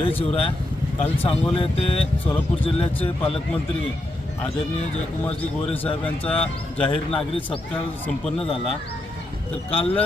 जय शिवराय. काल सांगोला येथे सोलापूर जिल्ह्याचे पालकमंत्री आदरणीय जयकुमारजी गोरे साहेब यांचा जाहीर नागरिक सत्कार संपन्न झाला. तर काल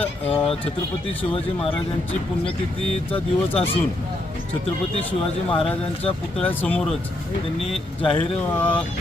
छत्रपती शिवाजी महाराजांची पुण्यतिथीचा दिवस असून छत्रपती शिवाजी महाराजांच्या पुतळ्यासमोरच त्यांनी जाहीर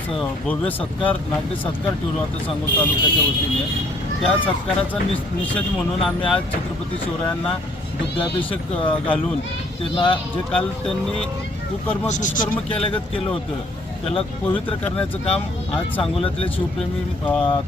स- भव्य सत्कार नागरिक सत्कार ठेवला होता सांगोल तालुक्याच्या वतीने. त्या सत्काराचा निष निषेध म्हणून आम्ही आज छत्रपती शिवरायांना दुग्धाभिषेक घालून त्यांना जे काल त्यांनी कुकर्म दुष्कर्म केल्यागत केलं होतं त्याला पवित्र करण्याचं काम आज सांगोल्यातले शिवप्रेमी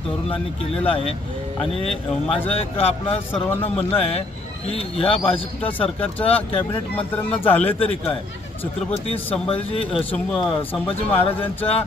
तरुणांनी केलेलं आहे. आणि माझं एक आपला सर्वांना म्हणणं आहे की ह्या भाजपच्या सरकारच्या कॅबिनेट मंत्र्यांना झाले तरी काय? छत्रपती संभाजी शंभ संभाजी महाराजांच्या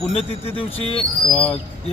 पुण्यतिथी दिवशी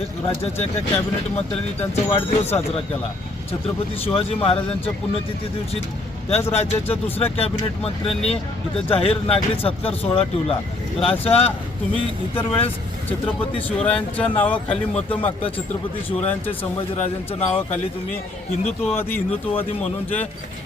एक राज्याच्या एका कॅबिनेट मंत्र्यांनी त्यांचा वाढदिवस साजरा केला. छत्रपती शिवाजी महाराजांच्या पुण्यतिथी दिवशी त्याच राज्याच्या दुसऱ्या कॅबिनेट मंत्र्यांनी इथं जाहीर नागरिक सत्कार सोहळा ठेवला. तर अशा तुम्ही इतर वेळेस छत्रपती शिवरायांच्या नावाखाली मतं मागता छत्रपती शिवरायांच्या संभाजीराजांच्या नावाखाली तुम्ही हिंदुत्ववादी हिंदुत्ववादी म्हणून जे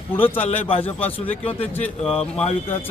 पुढं चाललंय भाजप असू दे किंवा त्यांचे महाविकास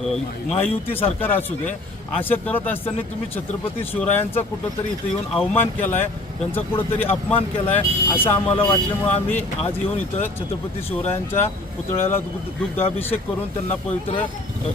महायुती सरकार असू दे. असे करत असताना तुम्ही छत्रपती शिवरायांचा कुठंतरी इथं येऊन अवमान केला आहे त्यांचा कुठंतरी अपमान केला आहे असं आम्हाला वाटल्यामुळं आम्ही आज येऊन इथं छत्रपती शिवरायांच्या पुतळ्याला दुग्धाभिषेक करून त्यांना पवित्र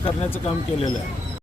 करण्याचं काम केलेलं आहे.